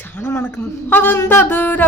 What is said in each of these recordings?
ചാണം മണക്കുന്നു അതെന്താ അത് ഒരു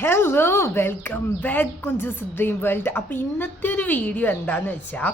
hello welcome back Kunjus dream world അപ്പോൾ ഇന്നത്തെ ഒരു വീഡിയോ എന്താന്ന് വെച്ചാൽ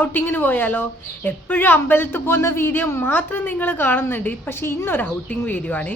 ഔട്ടിങ്ങിന് പോയാലോ? എപ്പോഴും അമ്പലത്തിൽ പോകുന്ന വീഡിയോ മാത്രം നിങ്ങൾ കാണുന്നുണ്ട്. പക്ഷേ ഇന്നൊരു ഔട്ടിങ് വീഡിയോ ആണ്.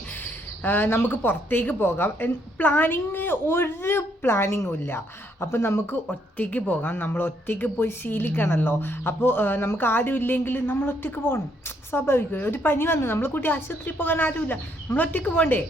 നമുക്ക് പുറത്തേക്ക് പോകാം. പ്ലാനിങ് ഒരു പ്ലാനിങ്ങും ഇല്ല. അപ്പോൾ നമുക്ക് ഒറ്റയ്ക്ക് പോകാം. നമ്മൾ ഒറ്റയ്ക്ക് പോയി ശീലിക്കണമല്ലോ അപ്പോൾ നമുക്ക് ആരും ഇല്ലെങ്കിൽ നമ്മൾ ഒറ്റയ്ക്ക് പോകണം. സ്വാഭാവികം ഒരു പനി വന്നു. നമ്മൾ കുട്ടി ആശുപത്രിയിൽ പോകാൻ ആരുമില്ല നമ്മൾ ഒറ്റയ്ക്ക് പോകണ്ടേ?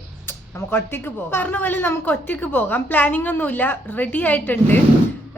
നമുക്ക് ഒറ്റയ്ക്ക് പോകാം. പറഞ്ഞ പോലെ നമുക്ക് ഒറ്റയ്ക്ക് പോകാം. പ്ലാനിങ് ഒന്നുമില്ല. റെഡി ആയിട്ടുണ്ട്.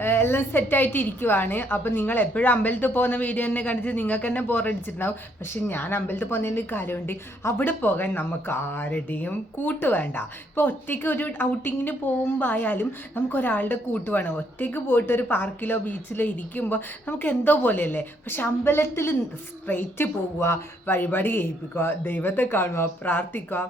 എല്ലാം സെറ്റായിട്ട് ഇരിക്കുവാണ് അപ്പം നിങ്ങൾ എപ്പോഴും അമ്പലത്തിൽ പോകുന്ന വീഡിയോ തന്നെ കണ്ടിട്ട് നിങ്ങൾക്ക് തന്നെ ബോറടിച്ചിട്ടുണ്ടാവും പക്ഷെ ഞാൻ അമ്പലത്തിൽ പോകുന്നതിന് കാര്യമുണ്ട്. അവിടെ പോകാൻ നമുക്ക് ആരുടെയും കൂട്ട് വേണ്ട. ഇപ്പോൾ ഒറ്റയ്ക്ക് ഒരു ഔട്ടിങ്ങിന് പോകുമ്പോൾ ആയാലും നമുക്ക് ഒരാളുടെ കൂട്ട് വേണം. ഒറ്റയ്ക്ക് പോയിട്ട് ഒരു പാർക്കിലോ ബീച്ചിലോ ഇരിക്കുമ്പോൾ നമുക്ക് എന്തോ പോലെയല്ലേ? പക്ഷെ അമ്പലത്തിൽ സ്ട്രെയിറ്റ് പോകുക വഴിപാട് കഴിപ്പിക്കുക ദൈവത്തെ കാണുക പ്രാർത്ഥിക്കുക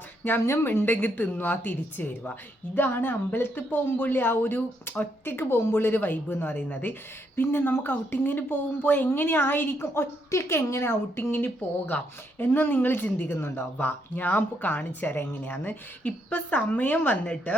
ഞം ഞം ഉണ്ടെങ്കിൽ തിന്നുക തിരിച്ചു വരിക. ഇതാണ് അമ്പലത്തിൽ പോകുമ്പോൾ ആ ഒരു ഒറ്റയ്ക്ക് പോകുമ്പോൾ ഒരു വൈബ് എന്ന് പറയുന്നത്. പിന്നെ നമുക്ക് ഔട്ടിങ്ങിന് പോകുമ്പോൾ എങ്ങനെയായിരിക്കും? ഒറ്റയ്ക്ക് എങ്ങനെ ഔട്ടിങ്ങിന് പോകാം? എന്ന് നിങ്ങൾ ചിന്തിക്കുന്നുണ്ടോ? വാ ഞാൻ കാണിച്ചു തരാം എങ്ങനെയാന്ന്. ഇപ്പം സമയം വന്നിട്ട്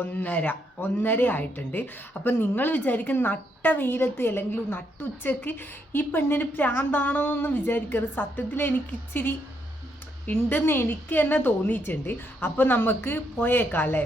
ഒന്നര ഒന്നര ആയിട്ടുണ്ട്. അപ്പം നിങ്ങൾ വിചാരിക്കും നട്ട വെയിലത്ത് അല്ലെങ്കിൽ നട്ടുച്ചയ്ക്ക് ഈ പെണ്ണിന് പ്രാന്താണോ എന്ന് വിചാരിക്കരുത്. സത്യത്തിൽ എനിക്ക് ഇച്ചിരി ഉണ്ടെന്ന് എനിക്ക് തന്നെ തോന്നിയിട്ടുണ്ട്. അപ്പോൾ നമുക്ക് പോയേക്കാം അല്ലേ?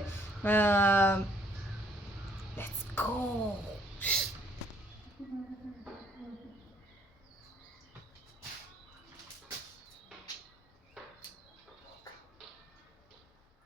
ലെറ്റ്സ് ഗോ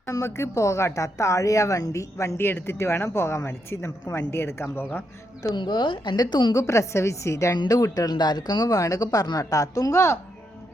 നമുക്ക് പോകാം താഴെ ആ വണ്ടി വണ്ടി എടുത്തിട്ട് വേണം പോകാൻ മടിച്ച് നമുക്ക് വണ്ടി എടുക്കാൻ പോകാം. തുങ്കോ എന്റെ തുങ്ക് പ്രസവിച്ച്. രണ്ട് കുട്ടികളുണ്ട്. ആർക്കെങ്കിലും വേണ്ടൊക്കെ കേട്ടോ തുങ്കോ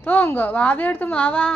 തുങ്കോ വാവയെടുത്തു മാവാ.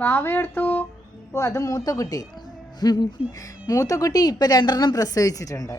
വാവയെടുത്തു. ഓ അത് മൂത്ത കുട്ടി. മൂത്ത കുട്ടി ഇപ്പം രണ്ടെണ്ണം പ്രസവിച്ചിട്ടുണ്ട്.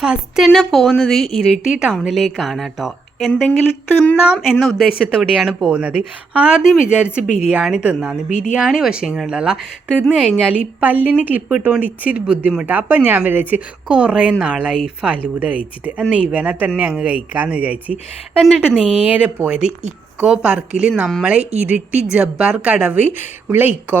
ഫസ്റ്റ് തന്നെ പോകുന്നത് ഇരിട്ടി ടൗണിലേക്കാണ് കേട്ടോ. എന്തെങ്കിലും തിന്നാം എന്ന ഉദ്ദേശത്തോടെയാണ് പോകുന്നത്? ആദ്യം വിചാരിച്ച് ബിരിയാണി തിന്നാന്ന്. ബിരിയാണി വശങ്ങളുള്ള തിന്നു കഴിഞ്ഞാൽ ഈ പല്ലിന് ക്ലിപ്പ് ഇട്ടുകൊണ്ട് ഇച്ചിരി ബുദ്ധിമുട്ടാണ് അപ്പം ഞാൻ വിചാരിച്ച് കുറേ നാളായി ഫലൂത കഴിച്ചിട്ട്. എന്നാൽ ഇവനെ തന്നെ അങ്ങ് കഴിക്കാമെന്ന് വിചാരിച്ച്. എന്നിട്ട് നേരെ പോയത് ഇക്കോ പാർക്കിൽ നമ്മളെ ഇരിട്ടി ജബ്ബാർ കടവ് ഉള്ള ഇക്കോ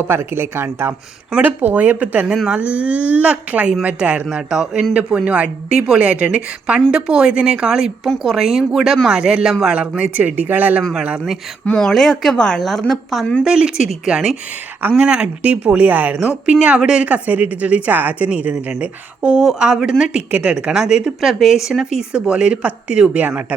പാർക്കിലേക്കാണ് കേട്ടോ അവിടെ പോയപ്പോൾ തന്നെ നല്ല ക്ലൈമറ്റ് ആയിരുന്നു കേട്ടോ എന്റെ പൊന്നു അടിപൊളിയായിട്ടുണ്ട്. പണ്ട് പോയതിനേക്കാൾ ഇപ്പം കുറേയും കൂടെ മരമെല്ലാം വളർന്ന് ചെടികളെല്ലാം വളർന്ന് മുളയൊക്കെ വളർന്ന് പന്തലിച്ചിരിക്കുകയാണ് അങ്ങനെ അടിപൊളിയായിരുന്നു. പിന്നെ അവിടെ ഒരു കസേര ഇട്ടിട്ടൊരു ചാച്ചൻ ഇരുന്നിട്ടുണ്ട്. ഓ അവിടുന്ന് ടിക്കറ്റ് എടുക്കണം. അതായത് പ്രവേശന ഫീസ് പോലെ ഒരു പത്ത് രൂപയാണ് കേട്ടോ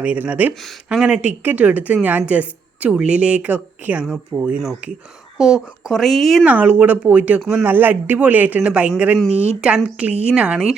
വരുന്നത്. അങ്ങനെ ടിക്കറ്റ് എടുത്ത് ഞാൻ ജസ്റ്റ് ഉള്ളിലേക്കൊക്കെ അങ്ങ് പോയി നോക്കി. ഓ കുറേ നാളുകൂടെ പോയിട്ട് നോക്കുമ്പോൾ നല്ല അടിപൊളിയായിട്ടുണ്ട്. ഭയങ്കര നീറ്റ് ആൻഡ് ക്ലീൻ ആണ്.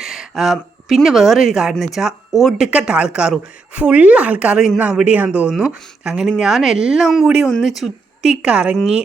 പിന്നെ വേറൊരു കാര്യം വെച്ചാൽ ഒടുക്കത്തെ ആൾക്കാരും ഫുൾ ആൾക്കാരും ഇന്ന് അവിടെയാണെന്ന് തോന്നുന്നു. അങ്ങനെ ഞാൻ എല്ലാം കൂടി ഒന്ന് ചുറ്റിക്കറങ്ങി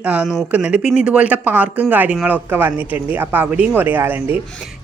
ആ, നോക്കുന്നുണ്ട്. പിന്നെ ഇതുപോലത്തെ പാർക്കും കാര്യങ്ങളൊക്കെ വന്നിട്ടുണ്ട്. അപ്പോൾ അവിടെയും കുറേ ആളുണ്ട്.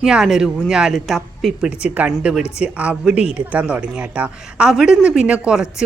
ഞാനൊരു ഊഞ്ഞാൽ തപ്പിപ്പിടിച്ച് കണ്ടുപിടിച്ച് അവിടെ ഇരുത്താൻ തുടങ്ങി കേട്ടോ അവിടെ നിന്ന് പിന്നെ കുറച്ച്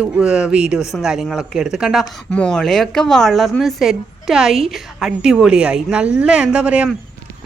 വീഡിയോസും കാര്യങ്ങളൊക്കെ എടുത്ത് കണ്ട മുളയൊക്കെ വളർന്ന് സെറ്റായി അടിപൊളിയായി. നല്ല എന്താ പറയുക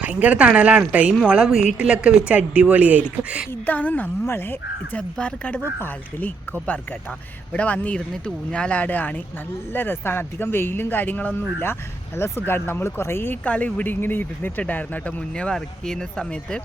ഭയങ്കര തണലാണ് കേട്ടോ ഈ മുള വീട്ടിലൊക്കെ വെച്ച് അടിപൊളിയായിരിക്കും. ഇതാണ് നമ്മളെ ജബ്ബാർ കടവ് പാലത്തിൽ ഇക്കോ പാർക്ക് കേട്ടോ. ഇവിടെ വന്ന് ഇരുന്നിട്ട് ഊഞ്ഞാലാടുകയാണ് നല്ല രസമാണ് അധികം വെയിലും കാര്യങ്ങളൊന്നുമില്ല. നല്ല സുഖമാണ് നമ്മൾ കുറേ കാലം ഇവിടെ ഇങ്ങനെ ഇരുന്നിട്ടുണ്ടായിരുന്നു കേട്ടോ മുന്നേ വർക്ക് ചെയ്യുന്ന സമയത്ത്.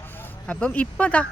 അപ്പം ഇപ്പോൾ ദാ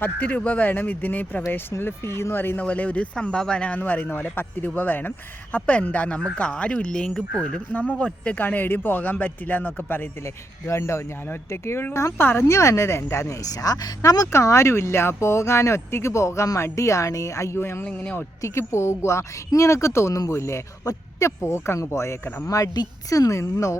പത്ത് രൂപ വേണം ഇതിന് പ്രൊഫഷണൽ ഫീ എന്ന് പറയുന്ന പോലെ ഒരു സംഭാവന എന്ന് പറയുന്ന പോലെ പത്ത് രൂപ വേണം. അപ്പോൾ എന്താ നമുക്ക് ആരും ഇല്ലെങ്കിൽ പോലും നമുക്ക് ഒറ്റക്കാണ് എവിടെയും പോകാൻ പറ്റില്ല എന്നൊക്കെ പറയത്തില്ലേ? ഇത് കണ്ടോ? ഞാൻ ഒറ്റയ്ക്കേ ഉള്ളൂ. ഞാൻ പറഞ്ഞു വന്നത് എന്താന്ന് വെച്ചാൽ നമുക്ക് ആരുമില്ല പോകാൻ ഒറ്റയ്ക്ക് പോകാൻ മടിയാണ്. അയ്യോ നമ്മളിങ്ങനെ ഒറ്റയ്ക്ക് പോകുക ഇങ്ങനെയൊക്കെ തോന്നുമ്പോൾ ഇല്ലേ ഒറ്റ പോക്കങ്ങ് പോയേക്കണം. മടിച്ചു നിന്നോ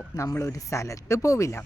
നമ്മളൊരു സ്ഥലത്ത് പോവില്ല.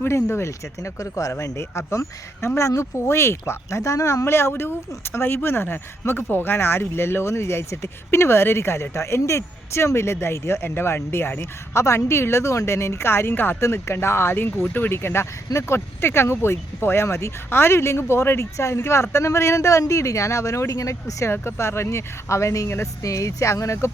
ഇവിടെ എന്തോ വെളിച്ചത്തിനൊക്കെ ഒരു കുറവുണ്ട്. അപ്പം നമ്മൾ അങ്ങ് പോയേക്കാം അതാണ് നമ്മളെ ആ ഒരു വൈബ് എന്ന് പറഞ്ഞാൽ നമുക്ക് പോകാൻ ആരുമില്ലല്ലോ എന്ന് വിചാരിച്ചിട്ട്. പിന്നെ വേറൊരു കാര്യം കേട്ടോ എന്റെ ഏറ്റവും വലിയ ധൈര്യം എന്റെ വണ്ടിയാണ്. ആ വണ്ടി ഉള്ളത് കൊണ്ട് തന്നെ എനിക്ക് ആരെയും കാത്തു നിൽക്കണ്ട ആരെയും കൂട്ടുപിടിക്കണ്ട. എന്നൊക്കെ ഒറ്റയ്ക്ക് അങ്ങ് പോയി പോയാൽ മതി. ആരും ഇല്ലെങ്കിൽ ബോറടിച്ചാൽ എനിക്ക് വർത്തനം പറയാൻ എന്റെ വണ്ടിയുണ്ട് ഞാൻ അവനോട് ഇങ്ങനെ കുശലൊക്കെ പറഞ്ഞ് അവനെ ഇങ്ങനെ സ്നേഹിച്ച് അങ്ങനെയൊക്കെ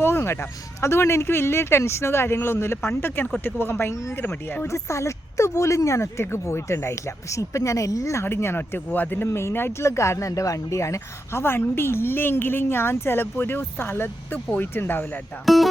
പോകും കേട്ടോ. അതുകൊണ്ട് എനിക്ക് വലിയ ടെൻഷനോ കാര്യങ്ങളോ ഒന്നുമില്ല. പണ്ടൊക്കെ എനിക്ക് ഒറ്റയ്ക്ക് പോകാൻ ഭയങ്കര മടിയായിരുന്നു. ഒരു സ്ഥലത്ത് പോലും ഞാൻ ഒറ്റയ്ക്ക് പോയിട്ടുണ്ടായില്ല. പക്ഷെ ഇപ്പം ഞാൻ എല്ലായിടും ഞാൻ ഒറ്റയ്ക്ക് പോകും. അതിന്റെ മെയിനായിട്ടുള്ള കാരണം എന്റെ വണ്ടിയാണ്. ആ വണ്ടി ഇല്ലെങ്കിൽ ഞാൻ ചിലപ്പോൾ ഒരു സ്ഥലത്ത് പോയിട്ടുണ്ടാവില്ല കേട്ടോ.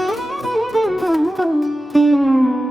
Thank you.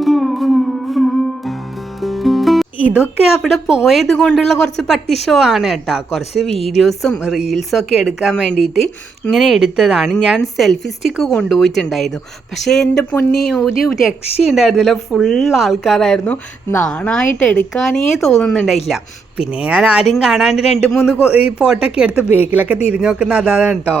ഇതൊക്കെ അവിടെ പോയത് കൊണ്ടുള്ള കുറച്ച് പട്ടി ഷോ ആണ് കേട്ടോ. കുറച്ച് വീഡിയോസും റീൽസും ഒക്കെ എടുക്കാൻ വേണ്ടിയിട്ട് ഇങ്ങനെ എടുത്തതാണ്. ഞാൻ സെൽഫി സ്റ്റിക്ക് കൊണ്ടുപോയിട്ടുണ്ടായിരുന്നു. പക്ഷേ എന്റെ പൊന്നി ഒരു രക്ഷയുണ്ടായിരുന്നില്ല. ഫുൾ ആൾക്കാരായിരുന്നു. നാണായിട്ട് എടുക്കാനേ തോന്നുന്നുണ്ടായില്ല. പിന്നെ ഞാൻ ആരും കാണാണ്ട് രണ്ട് മൂന്ന് ഫോട്ടോ ഒക്കെ എടുത്ത് ബേക്കിലൊക്കെ തിരിഞ്ഞു നോക്കുന്ന അതാണ് കേട്ടോ.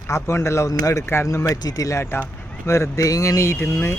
അപ്പോൾ ഉണ്ടല്ലോ ഒന്നും എടുക്കാനൊന്നും പറ്റിയിട്ടില്ല കേട്ടോ. വെറുതെ ഇങ്ങനെ ഇരുന്ന്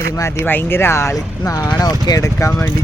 ഒരുമാതിരി ഭയങ്കര ആൾ. നാണമൊക്കെ എടുക്കാൻ വേണ്ടി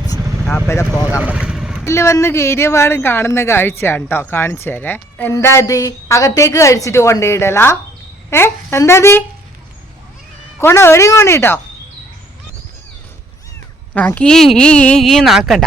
അപ്പോൾ പോകാൻ പറ്റും. ഇതിൽ വന്ന് കയറിയപാടും കാണുന്ന കാഴ്ചയാണ് കേട്ടോ കാണിച്ചു തരേ. എന്താ ഇത്? അകത്തേക്ക് കഴിച്ചിട്ട് കൊണ്ടുപോയിടലാ? ഏ? എന്താ ഇത്? കൊണ്ട എവിടെയും കൊണ്ടിട്ടോ ആ നാക്കണ്ട.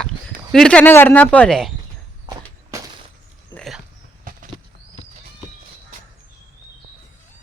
വീട്ടിൽ തന്നെ കിടന്നാ പോരെ?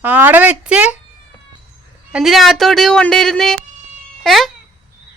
ആടെ വെച്ച്? എന്തിനകത്തോട്ട് കൊണ്ടുവരുന്നേ ഏ?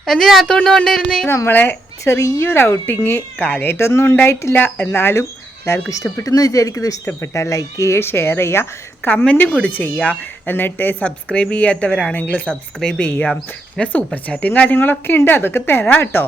എന്തിനകത്തോണ്ട് കൊണ്ടുവരുന്നേ നമ്മളെ ചെറിയൊരു ഔട്ടിങ് കാര്യമായിട്ടൊന്നും ഉണ്ടായിട്ടില്ല. എന്നാലും എല്ലാവർക്കും ഇഷ്ടപ്പെട്ടെന്ന് വിചാരിക്കുന്നത് ഇഷ്ടപ്പെട്ടാൽ ലൈക്ക് ചെയ്യുക ഷെയർ ചെയ്യുക കമന്റും കൂടി ചെയ്യുക. എന്നിട്ട് സബ്സ്ക്രൈബ് ചെയ്യാത്തവരാണെങ്കിൽ സബ്സ്ക്രൈബ് ചെയ്യാം പിന്നെ സൂപ്പർ ചാറ്റും കാര്യങ്ങളൊക്കെ ഉണ്ട്. അതൊക്കെ തരാം കേട്ടോ.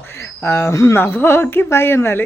അപ്പോൾ ഓക്കെ ബൈ എന്നാൽ